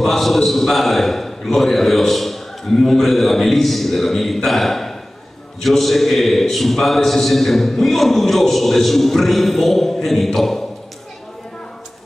los pasos de su padre, gloria a Dios, un hombre de la milicia, de la militar. Yo sé que su padre se siente muy orgulloso de su primogénito,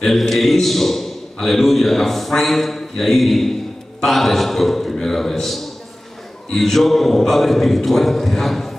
el que hizo, aleluya, a Frank y a Iri, padres por primera vez. Y yo como padre espiritual te amo.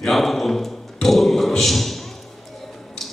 Te amo con todo mi corazón.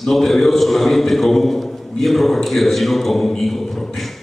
No te veo solamente como un miembro cualquiera, sino como un hijo propio.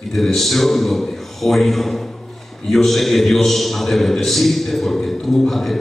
Y te deseo lo mejor, hijo. Y yo sé que Dios ha de bendecirte porque tú has de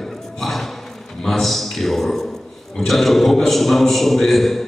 más que oro. Muchachos, ponga su mano sobre él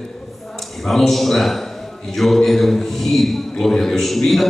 y vamos a orar. Y yo he de ungir, gloria a Dios, su vida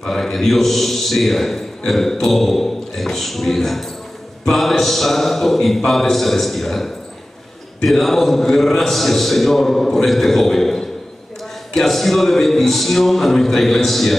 para que Dios sea el todo en su vida. Padre Santo y Padre Celestial, te damos gracias, Señor, por este joven que ha sido de bendición a nuestra iglesia.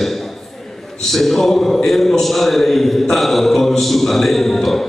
Señor, Él nos ha deleitado con su talento.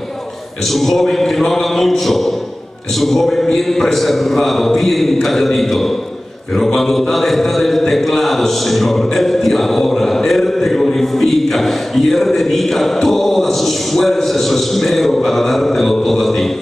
Es un joven que no habla mucho, es un joven bien preservado, bien calladito. Pero cuando está detrás del teclado, Señor, Él te adora, Él te glorifica y Él dedica todas sus fuerzas, su esmero para dártelo todo a ti.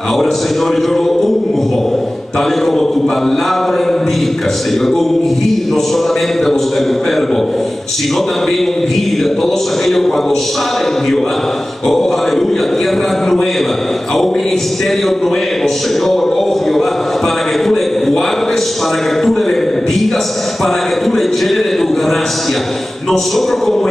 Ahora, Señor, yo lo unjo, tal y como tu palabra indica, Señor, ungir no solamente a los enfermos, sino también ungir a todos aquellos cuando salen, Jehová. Oh, aleluya, tierra nueva, a un ministerio nuevo, Señor, oh Jehová, para que tú le guardes, para que tú le bendigas, para que tú le llenes de tu gracia. Nosotros como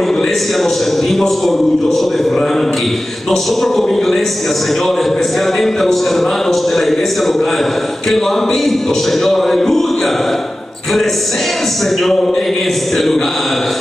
iglesia nos sentimos orgullosos de Frankie. Nosotros como iglesia, Señor, especialmente los hermanos de la iglesia local, que lo han visto, Señor, aleluya crecer, Señor, en este lugar.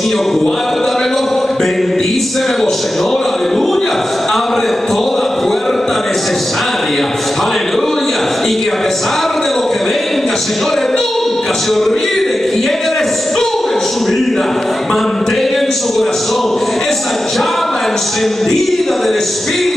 Dios mío, guárdamelo, bendícemelo, Señor, aleluya. Abre toda puerta necesaria, aleluya. Y que a pesar de lo que venga, Señor, Él nunca se olvide quién eres tú en su vida. Mantenga en su corazón esa llama encendida del Espíritu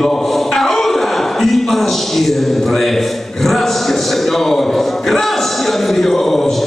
Ahora y para siempre. Gracias, Señor. Gracias, mi Dios.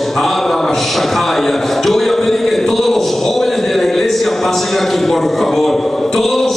Shakaya. Yo voy a pedir que todos los jóvenes de la iglesia pasen aquí, por favor. Todos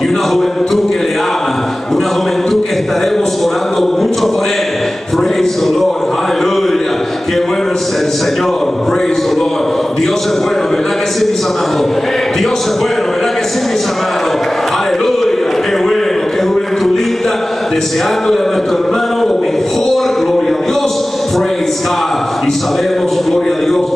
Y una juventud que le ama. Una juventud que estaremos orando mucho por él. Praise the Lord. Aleluya. Qué bueno es el Señor. Praise the Lord. Dios es bueno, ¿verdad que sí, mis amados? Dios es bueno, ¿verdad que sí, mis amados? Aleluya. Qué bueno, qué juventud linda. Deseándole a nuestro hermano lo mejor. Gloria a Dios. Praise God. Y sabemos, gloria a Dios,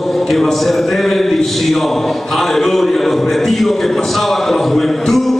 que va a ser de bendición. Aleluya. Los retiros que pasaba con la juventud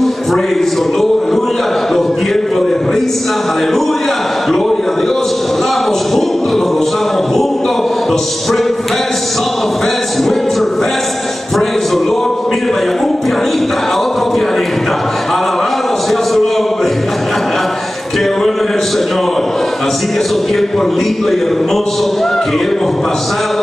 aleluya. Los tiempos de risa, aleluya. Gloria a Dios. Hablamos juntos, nos gozamos juntos. Los Spring Fest, Summer Fest, Winter Fest. Praise the Lord. Mire, vaya un pianista a otro pianista. Alabado sea su nombre. Qué bueno es el Señor. Así que esos tiempos lindos y hermosos que hemos pasado,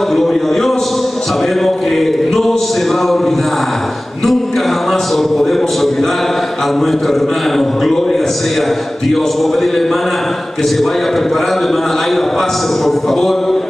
a nuestro hermano. Gloria sea Dios. Voy a pedirle, hermana, que se vaya preparando, hermana Aida, pase por favor.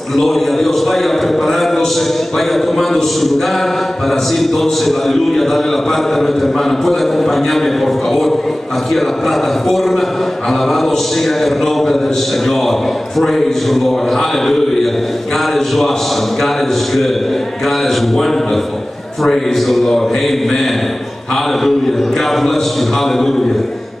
Gloria a Dios, vaya preparándose, vaya tomando su lugar para así entonces, aleluya, darle la parte a nuestra hermana. Puede acompañarme, por favor, aquí a la plataforma. Alabado sea el nombre del Señor. Praise the Lord. Hallelujah. God is awesome. God is good. God is wonderful. Praise the Lord. Amen. Hallelujah. God bless you. Hallelujah.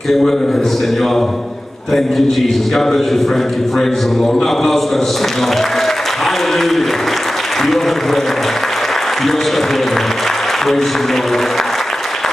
Qué bueno Señor. Thank you, Jesus. God bless you, Frankie. Praise the Lord. Un aplauso al Señor. Aleluya. Dios es bueno. Dios es bueno. Praise the Lord.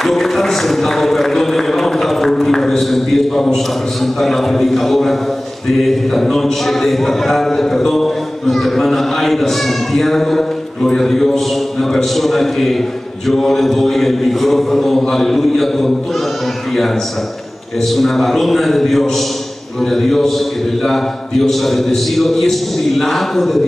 Los que están sentados, perdónenme, vamos a dar por última vez en pie, vamos a presentar a la predicadora de esta noche, de esta tarde, perdón, nuestra hermana Aida Santiago, gloria a Dios, una persona que yo le doy el micrófono, aleluya, con toda confianza. Es una varona de Dios, Gloria a Dios, que verdad Dios ha bendecido y es un milagro de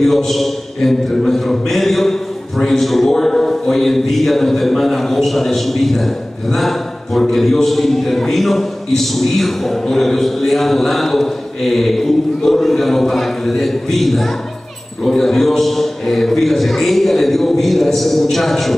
Dios entre nuestros medios. Praise the Lord. Hoy en día nuestra hermana goza de su vida, ¿verdad? Porque Dios intervino y su hijo, gloria a Dios, le ha dado eh, un órgano para que le dé vida. Gloria a Dios. Eh, fíjese, ella le dio vida a ese muchacho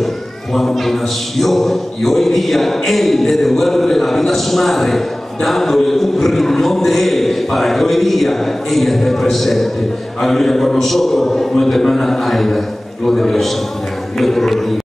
cuando nació y hoy día él le devuelve la vida a su madre dándole un riñón de Él para que hoy día ella esté presente. Aleluya, con nosotros nuestra hermana Aida. Gloria a Dios, Dios.